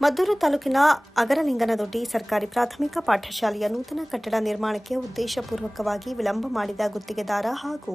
ಮದ್ದೂರು ತಾಲೂಕಿನ ಅಗರಲಿಂಗನದೊಡ್ಡಿ ಸರ್ಕಾರಿ ಪ್ರಾಥಮಿಕ ಪಾಠಶಾಲೆಯ ನೂತನ ಕಟ್ಟಡ ನಿರ್ಮಾಣಕ್ಕೆ ಉದ್ದೇಶಪೂರ್ವಕವಾಗಿ ವಿಳಂಬ ಮಾಡಿದ ಗುತ್ತಿಗೆದಾರ ಹಾಗೂ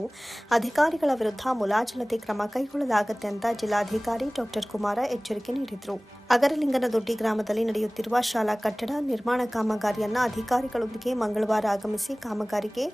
ಅಧಿಕಾರಿಗಳ ವಿರುದ್ಧ ಮುಲಾಜಿಲ್ಲದೆ ಕ್ರಮ ಕೈಗೊಳ್ಳಲಾಗುತ್ತೆ ಅಂತ ಜಿಲ್ಲಾಧಿಕಾರಿ ಡಾಕ್ಟರ್ ಕುಮಾರ ಎಚ್ಚರಿಕೆ ನೀಡಿದರು. ಅಗರಲಿಂಗನದೊಡ್ಡಿ ಗ್ರಾಮದಲ್ಲಿ ನಡೆಯುತ್ತಿರುವ ಶಾಲಾ ಕಟ್ಟಡ ನಿರ್ಮಾಣ ಕಾಮಗಾರಿಯನ್ನ ಅಧಿಕಾರಿಗಳೊಂದಿಗೆ ಮಂಗಳವಾರ ಆಗಮಿಸಿ ಕಾಮಗಾರಿಗೆ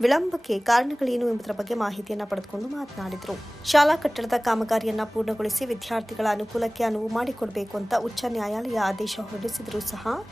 ವಿಳಂಬಕ್ಕೆ ಕಾರಣಗಳೇನು ಎಂಬುದರ ಬಗ್ಗೆ ಮಾಹಿತಿಯನ್ನು ಪಡೆದುಕೊಂಡು ಮಾತನಾಡಿದರು. ಶಾಲಾ ಕಟ್ಟಡದ ಕಾಮಗಾರಿಯನ್ನ ಪೂರ್ಣಗೊಳಿಸಿ ವಿದ್ಯಾರ್ಥಿಗಳ ಅನುಕೂಲಕ್ಕೆ ಅನುವು ಮಾಡಿಕೊಡಬೇಕು ಅಂತ ಉಚ್ಚ ನ್ಯಾಯಾಲಯ ಆದೇಶ ಹೊರಡಿಸಿದರೂ ಸಹ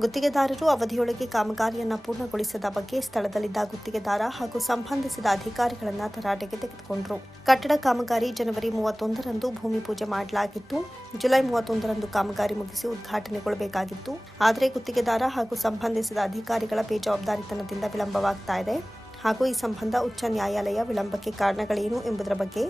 ಗುತ್ತಿಗೆದಾರರು ಅವಧಿಯೊಳಗೆ ಕಾಮಗಾರಿಯನ್ನು ಪೂರ್ಣಗೊಳಿಸದ ಬಗ್ಗೆ ಸ್ಥಳದಲ್ಲಿದ್ದ ಗುತ್ತಿಗೆದಾರ ಹಾಗೂ ಸಂಬಂಧಿಸಿದ ಅಧಿಕಾರಿಗಳನ್ನು ತರಾಟೆಗೆ ತೆಗೆದುಕೊಂಡರು. ಕಟ್ಟಡ ಕಾಮಗಾರಿ ಜನವರಿ ಮೂವತ್ತೊಂದರಂದು ಭೂಮಿ ಪೂಜೆ ಮಾಡಲಾಗಿತ್ತು. ಜುಲೈ ಮೂವತ್ತೊಂದರಂದು ಕಾಮಗಾರಿ ಮುಗಿಸಿ ಉದ್ಘಾಟನೆಗೊಳ್ಳಬೇಕಾಗಿತ್ತು. ಆದರೆ ಗುತ್ತಿಗೆದಾರ ಹಾಗೂ ಸಂಬಂಧಿಸಿದ ಅಧಿಕಾರಿಗಳ ಬೇಜವಾಬ್ದಾರಿತನದಿಂದ ವಿಳಂಬವಾಗ್ತಾ ಇದೆ. ಹಾಗೂ ಈ ಸಂಬಂಧ ಉಚ್ಚ ನ್ಯಾಯಾಲಯ ವಿಳಂಬಕ್ಕೆ ಕಾರಣಗಳೇನು ಎಂಬುದರ ಬಗ್ಗೆ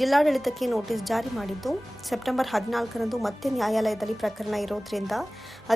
ಜಿಲ್ಲಾಡಳಿತಕ್ಕೆ ನೋಟಿಸ್ ಜಾರಿ ಮಾಡಿದ್ದು, ಸೆಪ್ಟೆಂಬರ್ ಹದಿನಾಲ್ಕರಂದು ಮತ್ತೆ ನ್ಯಾಯಾಲಯದಲ್ಲಿ ಪ್ರಕರಣ ಇರೋದ್ರಿಂದ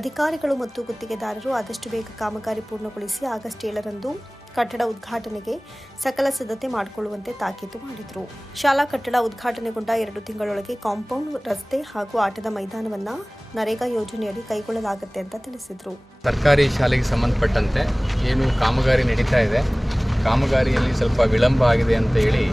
ಅಧಿಕಾರಿಗಳು ಮತ್ತು ಗುತ್ತಿಗೆದಾರರು ಆದಷ್ಟು ಬೇಗ ಕಾಮಗಾರಿ ಪೂರ್ಣಗೊಳಿಸಿ ಆಗಸ್ಟ್ ಏಳರಂದು ಕಟ್ಟಡ ಉದ್ಘಾಟನೆಗೆ ಸಕಲ ಸಿದ್ಧತೆ ಮಾಡಿಕೊಳ್ಳುವಂತೆ ತಾಕೀತು ಮಾಡಿದರು. ಶಾಲಾ ಕಟ್ಟಡ ಉದ್ಘಾಟನೆಗೊಂಡ ಎರಡು ತಿಂಗಳೊಳಗೆ ಕಾಂಪೌಂಡ್, ರಸ್ತೆ ಹಾಗೂ ಆಟದ ಮೈದಾನವನ್ನು ನರೇಗಾ ಯೋಜನೆಯಡಿ ಕೈಗೊಳ್ಳಲಾಗುತ್ತೆ ಅಂತ ತಿಳಿಸಿದರು. ಸರ್ಕಾರಿ ಶಾಲೆಗೆ ಸಂಬಂಧಪಟ್ಟಂತೆ ಏನು ಕಾಮಗಾರಿ ನಡೀತಾ ಇದೆ. ಕಾಮಗಾರಿಯಲ್ಲಿ ಸ್ವಲ್ಪ ವಿಳಂಬ ಆಗಿದೆ ಅಂತ ಹೇಳಿ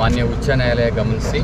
ಮಾನ್ಯ ಉಚ್ಚ ನ್ಯಾಯಾಲಯ ಗಮನಿಸಿ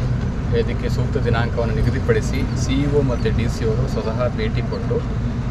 ಇದಕ್ಕೆ ಸೂಕ್ತ ದಿನಾಂಕವನ್ನು ನಿಗದಿಪಡಿಸಿ ಸಿ ಇ ಒ ಮತ್ತು ಡಿ ಸಿ ಅವರು ಸ್ವತಃ ಭೇಟಿ ಕೊಟ್ಟು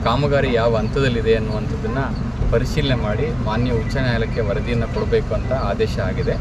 ಕಾಮಗಾರಿ ಯಾವ ಹಂತದಲ್ಲಿದೆ ಅನ್ನುವಂಥದ್ದನ್ನು ಪರಿಶೀಲನೆ ಮಾಡಿ ಮಾನ್ಯ ಉಚ್ಚ ನ್ಯಾಯಾಲಯಕ್ಕೆ ವರದಿಯನ್ನು ಕೊಡಬೇಕು ಅಂತ ಆದೇಶ ಆಗಿದೆ.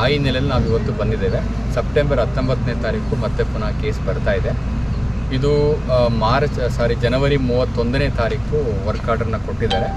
ಆ ಹಿನ್ನೆಲೆಯಲ್ಲಿ ನಾವು ಇವತ್ತು ಬಂದಿದ್ದೇವೆ. ಸೆಪ್ಟೆಂಬರ್ ಹತ್ತೊಂಬತ್ತನೇ ತಾರೀಕು ಮತ್ತೆ ಪುನಃ ಕೇಸ್ ಬರ್ತಾ ಇದೆ. ಇದು ಮಾರ್ಚ್ ಸಾರಿ ಜನವರಿ ಮೂವತ್ತೊಂದನೇ ತಾರೀಕು ವರ್ಕ್ ಆರ್ಡರ್ನ ಕೊಟ್ಟಿದ್ದಾರೆ.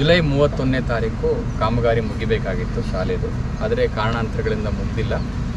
ಜುಲೈ ಮೂವತ್ತೊಂದನೇ ತಾರೀಕು ಕಾಮಗಾರಿ ಮುಗಿಬೇಕಾಗಿತ್ತು ಶಾಲೆದು. ಆದರೆ ಕಾರಣಾಂತರಗಳಿಂದ ಮುಗಿದಿಲ್ಲ.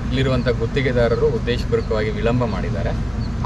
ಇಲ್ಲಿರುವಂಥ ಗುತ್ತಿಗೆದಾರರು ಉದ್ದೇಶಪೂರ್ವಕವಾಗಿ ವಿಳಂಬ ಮಾಡಿದ್ದಾರೆ.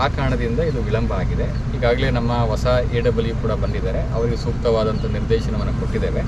ಆ ಕಾರಣದಿಂದ ಇದು ವಿಳಂಬ ಆಗಿದೆ. ಈಗಾಗಲೇ ನಮ್ಮ ಹೊಸ ಎ ಡಬ್ಲ್ಯೂ ಕೂಡ ಬಂದಿದ್ದಾರೆ. ಅವರಿಗೆ ಸೂಕ್ತವಾದಂಥ ನಿರ್ದೇಶನವನ್ನು ಕೊಟ್ಟಿದ್ದೇವೆ.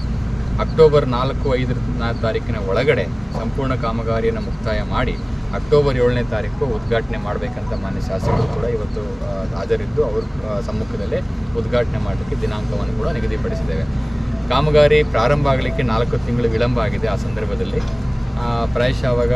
ಅಕ್ಟೋಬರ್ ನಾಲ್ಕು ಐದರ ತಾರೀಕಿನ ಒಳಗಡೆ ಸಂಪೂರ್ಣ ಕಾಮಗಾರಿಯನ್ನು ಮುಕ್ತಾಯ ಮಾಡಿ ಅಕ್ಟೋಬರ್ ಏಳನೇ ತಾರೀಕು ಉದ್ಘಾಟನೆ ಮಾಡಬೇಕಂತ ಮಾನ್ಯ ಶಾಸಕರು ಕೂಡ ಇವತ್ತು ಹಾಜರಿದ್ದು. ಅವ್ರ ಸಮ್ಮುಖದಲ್ಲೇ ಉದ್ಘಾಟನೆ ಮಾಡಲಿಕ್ಕೆ ದಿನಾಂಕವನ್ನು ಕೂಡ ನಿಗದಿಪಡಿಸಿದ್ದೇವೆ. ಕಾಮಗಾರಿ ಪ್ರಾರಂಭ ಆಗಲಿಕ್ಕೆ ನಾಲ್ಕು ತಿಂಗಳು ವಿಳಂಬ ಆಗಿದೆ ಆ ಸಂದರ್ಭದಲ್ಲಿ. ಪ್ರಾಯಶಃ ಆವಾಗ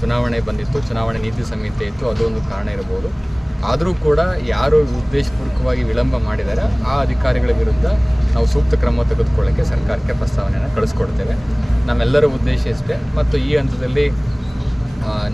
ಚುನಾವಣೆ ಬಂದಿತ್ತು, ಚುನಾವಣೆ ನೀತಿ ಸಂಹಿತೆ ಇತ್ತು ಅದು ಒಂದು ಕಾರಣ ಇರಬಹುದು. ಆದರೂ ಕೂಡ ಯಾರು ಉದ್ದೇಶಪೂರ್ವಕವಾಗಿ ವಿಳಂಬ ಮಾಡಿದ್ದಾರೆ ಆ ಅಧಿಕಾರಿಗಳ ವಿರುದ್ಧ ನಾವು ಸೂಕ್ತ ಕ್ರಮ ತೆಗೆದುಕೊಳ್ಳೋಕ್ಕೆ ಸರ್ಕಾರಕ್ಕೆ ಪ್ರಸ್ತಾವನೆಯನ್ನು ಕಳಿಸ್ಕೊಡ್ತೇವೆ. ನಮ್ಮೆಲ್ಲರ ಉದ್ದೇಶ ಇಷ್ಟೇ. ಮತ್ತು ಈ ಹಂತದಲ್ಲಿ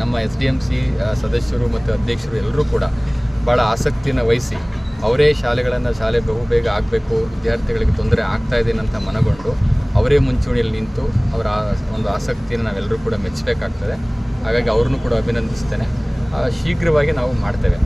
ನಮ್ಮ ಎಸ್ ಡಿ ಎಂ ಸಿ ಸದಸ್ಯರು ಮತ್ತು ಅಧ್ಯಕ್ಷರು ಎಲ್ಲರೂ ಕೂಡ ಭಾಳ ಆಸಕ್ತಿಯನ್ನು ವಹಿಸಿ ಅವರೇ ಶಾಲೆಗಳನ್ನು ಶಾಲೆ ಬಹುಬೇಗ ಆಗಬೇಕು, ವಿದ್ಯಾರ್ಥಿಗಳಿಗೆ ತೊಂದರೆ ಆಗ್ತಾ ಅಂತ ಮನಗೊಂಡು ಅವರೇ ಮುಂಚೂಣಿಯಲ್ಲಿ ನಿಂತು ಅವರ ಒಂದು ಆಸಕ್ತಿಯನ್ನು ನಾವೆಲ್ಲರೂ ಕೂಡ ಮೆಚ್ಚಬೇಕಾಗ್ತದೆ. ಹಾಗಾಗಿ ಅವ್ರನ್ನೂ ಕೂಡ ಅಭಿನಂದಿಸ್ತೇನೆ. ಶೀಘ್ರವಾಗಿ ನಾವು ಮಾಡ್ತೇವೆ.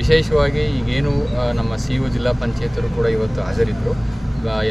ವಿಶೇಷವಾಗಿ ಈಗೇನು ನಮ್ಮ ಸಿ ಯು ಜಿಲ್ಲಾ ಪಂಚಾಯತರು ಕೂಡ ಇವತ್ತು ಹಾಜರಿದ್ದರು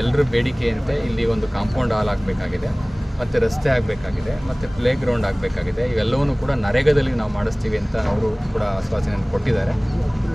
ಎಲ್ಲರೂ ಬೇಡಿಕೆಯಂತೆ ಇಲ್ಲಿ ಒಂದು ಕಾಂಪೌಂಡ್ ಹಾಲ್ ಆಗಬೇಕಾಗಿದೆ ಮತ್ತು ರಸ್ತೆ ಆಗಬೇಕಾಗಿದೆ, ಮತ್ತು ಪ್ಲೇ ಗ್ರೌಂಡ್ ಆಗಬೇಕಾಗಿದೆ. ಇವೆಲ್ಲವನ್ನೂ ಕೂಡ ನರೇಗದಲ್ಲಿ ನಾವು ಮಾಡಿಸ್ತೀವಿ ಅಂತ ಅವರು ಕೂಡ ಆಶ್ವಾಸನೆಯನ್ನು ಕೊಟ್ಟಿದ್ದಾರೆ.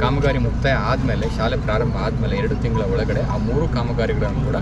ಕಾಮಗಾರಿ ಮುಕ್ತಾಯ ಆದಮೇಲೆ, ಶಾಲೆ ಪ್ರಾರಂಭ ಆದಮೇಲೆ ಎರಡು ತಿಂಗಳ ಒಳಗಡೆ ಆ ಮೂರು ಕಾಮಗಾರಿಗಳನ್ನು ಕೂಡ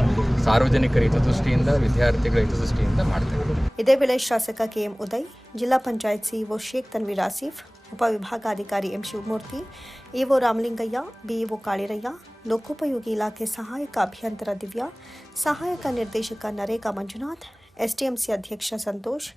ಸಾರ್ವಜನಿಕರ ಹಿತದೃಷ್ಟಿಯಿಂದ, ವಿದ್ಯಾರ್ಥಿಗಳ ಹಿತದೃಷ್ಟಿಯಿಂದ ಮಾಡ್ತೇವೆ ಇದೇ ವೇಳೆ ಶಾಸಕ ಕೆಎಂ ಉದಯ್, ಜಿಲ್ಲಾ ಪಂಚಾಯತ್ ಸಿಇಒ ಶೇಖ್ ತನ್ವೀರ್ ಆಸೀಫ್, ಉಪವಿಭಾಗಾಧಿಕಾರಿ M Shivamurthy, EO Ramalingaiah, BEO Kaliraiah, ಲೋಕೋಪಯೋಗಿ ಇಲಾಖೆ ಸಹಾಯಕ ಅಭಿಯಂತರ ದಿವ್ಯಾ, ಸಹಾಯಕ ನಿರ್ದೇಶಕ ನರೇಗಾ ಮಂಜುನಾಥ್ ಎಸ್ಡಿಎಂಸಿ ಅಧ್ಯಕ್ಷ ಸಂತೋಷ್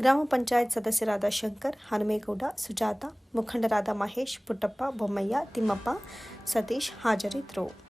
ಗ್ರಾಮ ಪಂಚಾಯತ್ ಸದಸ್ಯರಾದ ಶಂಕರ್ ಹನುಮೇಗೌಡ ಸುಜಾತ ಮುಖಂಡರಾದ ಮಹೇಶ್ ಪುಟ್ಟಪ್ಪ ಬೊಮ್ಮಯ್ಯ ತಿಮ್ಮಪ್ಪ ಸತೀಶ್ ಹಾಜರಿದ್ದರು